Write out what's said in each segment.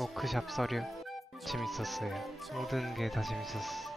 워크샵 서류 재밌었어요. 모든 게 다 재밌었어.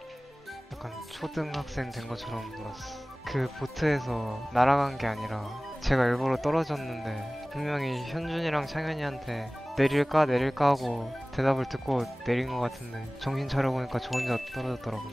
약간 초등학생 된 것처럼 놀았어. 그 보트에서 날아간 게 아니라 제가 일부러 떨어졌는데 분명히 현준이랑 창현이한테 내릴까 내릴까 하고 대답을 듣고 내린 것 같은데 정신 차려보니까 저 혼자 떨어졌더라고.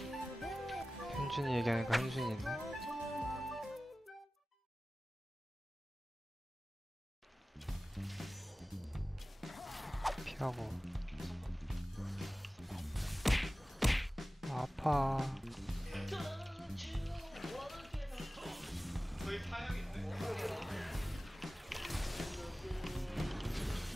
현준이 얘기하니까 현준이 있네.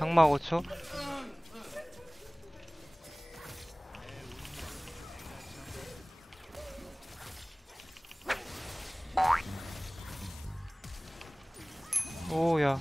장마 5초 오야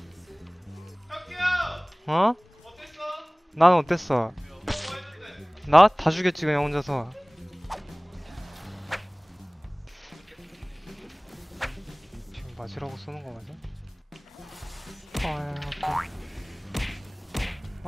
어? 난 어땠어? 나? 다 죽였지 그냥 혼자서 지금 맞으라고 쏘는 거 맞아? 아야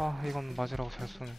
아 이건 맞으라고 잘 쏘네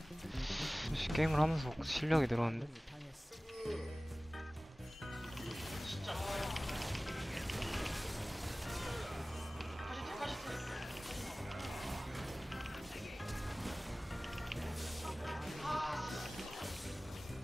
역시 게임을 하면서 실력이 늘었는데?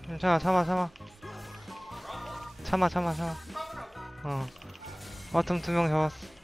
괜찮아 참아 참아 참아 참아 참아 어. 바텀 두 명 잡았어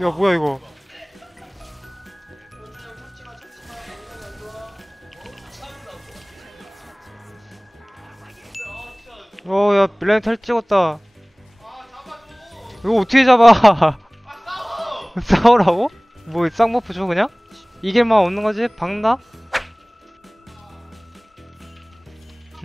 야 뭐야 이거 어야 블랙 탈 찍었다 이거 어떻게 잡아 싸우라고? 뭐 쌍버프 줘 그냥? 이길만 없는 거지? 박나?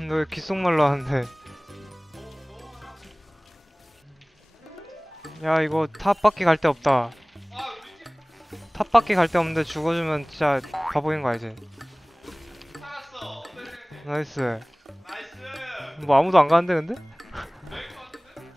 너왜 귓속말로 하는데 야 이거 탑 밖에 갈 데 없다 탑밖에 갈 데 없는데 죽어주면 진짜 바보인 거 알지? nice 뭐 아무도 안 가는데 근데?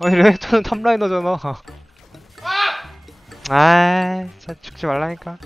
아니 레이터는 top laner잖아 아이 진짜 죽지 말라니까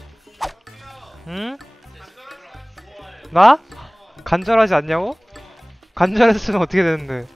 응? 나? 간절하지 않냐고? 간절했으면 어떻게 되는데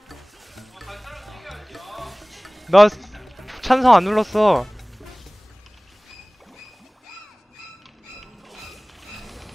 나 찬성 안 눌렀어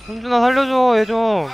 현준아 살려줘 얘 좀.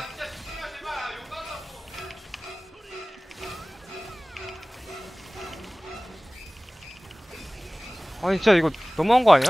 아니 진짜 이거 너무한 거 아니야?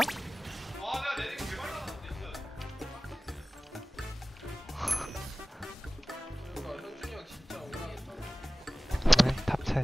네, 탑채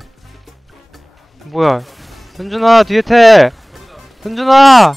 뭐야? 현준아 뒤에 태 현준아!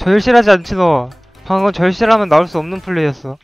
절실하지 않지 너 방금 절실하면 나올 수 없는 플레이였어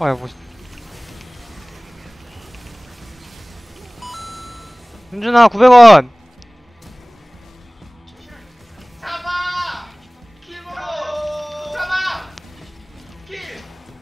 아야 뭐 현준아 900원 잡아! kill 먹어! 잡아! kill!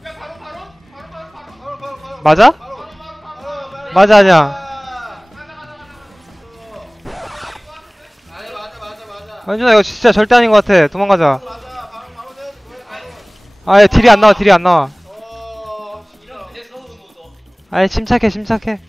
야 바로 바로? 바로 바로 바로? 바로 바로 바로 맞아? 바로 바로 바로 바로 맞아 아니야 현준아 이거 진짜 절대 아닌 것 같아. 도망가자. 아예 딜이 안 나와 딜이 안 나와. 아예 침착해 침착해.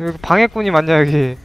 여기 방해꾼이 많냐 여기.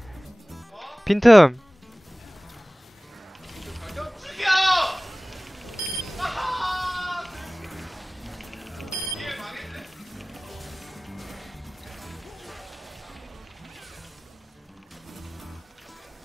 빈틈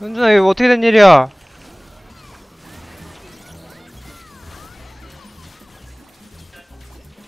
현준아 이거 어떻게 된 일이야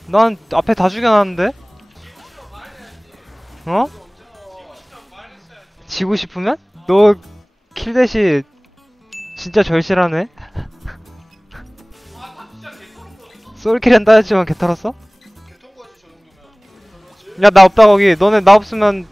난 앞에 다 죽여놨는데? 어? 지고 싶으면? 너 킬대시 진짜 절실하네? 솔킬은 따졌지만 개 털었어? 개통거지 저 정도면. 야나 없다 거기 너네 나 없으면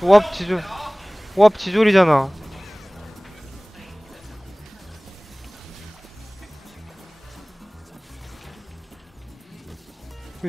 오합 지졸 오합 지졸이잖아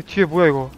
뒤에 뭐야 이거?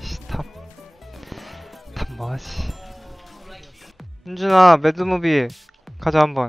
씨, 탑, top 뭐하지? 윤준아 mad movie 가자 한번.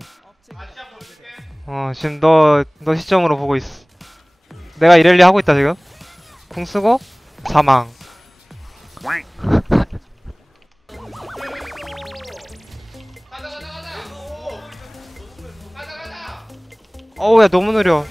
어 지금 너 너 시점으로 보고 있어 내가 이렐리 하고 있다 지금? 궁 쓰고? 사망 어우 야 너무 느려?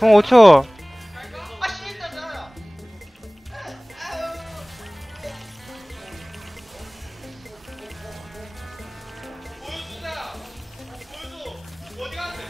궁 5초 갈까? 아 씨다 자야. 보여주자. 보여줘. 어디 갔는데?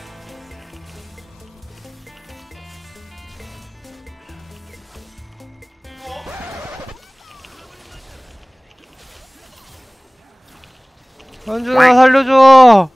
윤준아 살려줘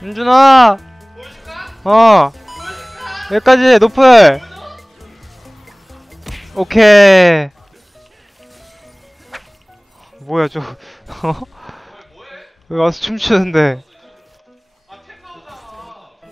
보여줄까? 어 여기까지 노플 오케이 뭐야 저 어? 왜 와서 춤추는데.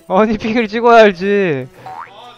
아니 픽을 찍어야 알지 아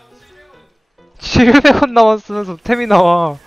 700원. 700원 남았으면서 템이 나와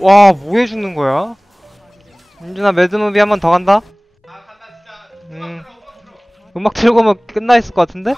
와 뭐해 죽는 거야 윤준아 mad movie 한 번 더 간다. 음. 음악 틀고 오면 끝나 있을 것 같은데.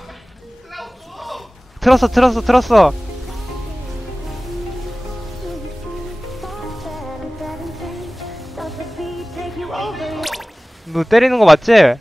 틀었어 틀었어 틀었어 너 때리는 거 맞지?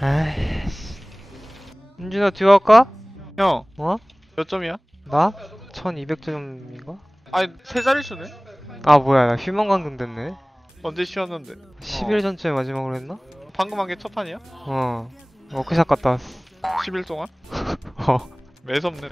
아이씨 윤준아 듀오 할까? 형, 어? 몇 점이야? 나? 1200점인가? 아니, 세 자리 수네? 아 뭐야 나 휴먼 감금 됐네 언제 쉬었는데? 11일 전쯤에 마지막으로 했나? 방금 한 게 첫 판이야? 어 워크샵 갔다 왔어 10일 동안? 어 매섭네.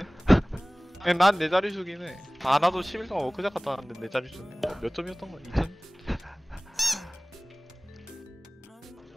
난 네 자리 수긴 해. 아, 나도 10일 동안 워크샵 갔다 왔는데 네 자리 수네. 몇 점이었던 거야? 2점?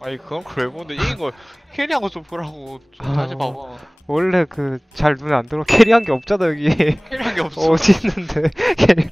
아니, 그건 그래 보는데 이긴 거 carry한 거 좀 보라고. 좀 다시 아, 봐봐. 원래 그 잘 눈에 안 들어 캐리한 게 없잖아 여기 캐리한 게 없어. 어디 있는데 캐리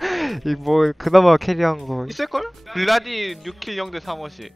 이뭐 그나마 캐리한 거 있을 걸? 블라디 6킬 0대 3어시.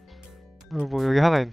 어, 뭐 여기 하나 있네.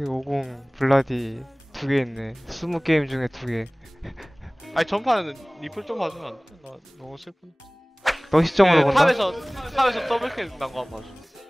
여기 50 블라디 두 개 있네. 20게임 중에 두 개. 아니, 전판은 리플 좀 봐주면 안 돼? 나 너무 슬픈. 너 시점으로 네, 본다? 탑에서 탑에서 더블킬 난거 한번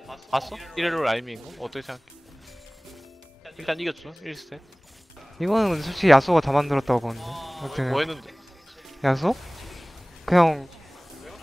봐줘. 봤어? 1회로 라이밍인 거? 어떻게 생각해? 일단 이겼죠 1스텝 이거는 근데 솔직히 야수가 다 만들었다고 보는데. 어떻게 뭐 했는데? 야수? 그냥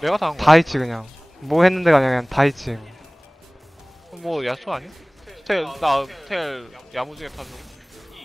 내가 다 한 거야 다 있지 그냥. 뭐 했는데가 아니라 그냥 다 있지. 뭐 야수 아니야? 텔, 나, 텔 야무지게 타줘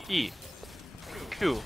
E Q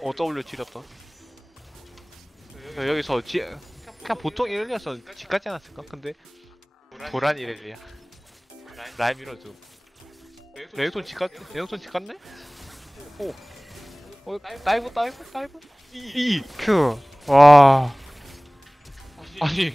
어, W 지렸다 야, 여기서 지, 그냥 보통 이렐리아서 지까지 않았을까? 근데 도란 이렐리아 라임 밀어줘 레이톤 지갔, 레이톤 지갔네? 오. 어, 다이브 다이브 다이브? E 큐. 와. 아니.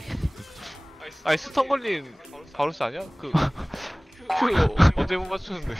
아니. 스턴 걸린 바루스 아니야? 그 Q 언제 못 맞추는데.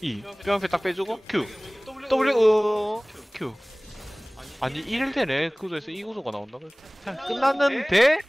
E 뼈한테 딱 빼주고 Q W. 어 Q 아니 1일 되네 구조에서 이 구조가 나온다고 그냥 끝났는데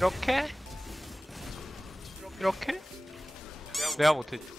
이렇게 이렇게 내가 못했지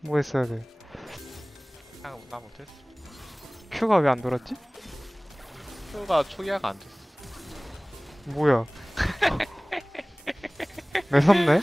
뭐 했어야 돼? 그냥 나 못했어 Q가 왜 안 돌았지? Q가 초기화가 안 됐어 뭐야? 매섭네?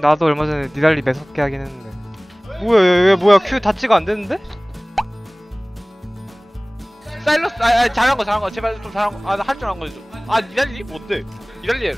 나도 얼마 전에 니달리 매섭게 하긴 했는데. 뭐야, 얘, 얘 뭐야, Q 닿지가 안 되는데? 사일러스 아, 아 잘한 거 잘한 거 제발 좀 잘한 거아 나 할 줄 아는 거아 니달리 뭔데 니달리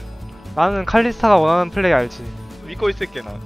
나는 칼리스타가 원하는 플레이 알지? 믿고 있을게 나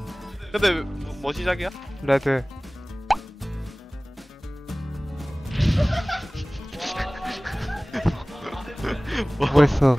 근데 뭐, 뭐 시작이야? 레드. 뭐 했어?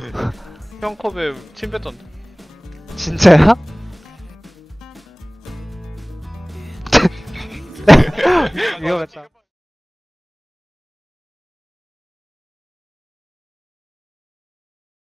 형 컵에 침 뱉던데 진짜야? 위험했다.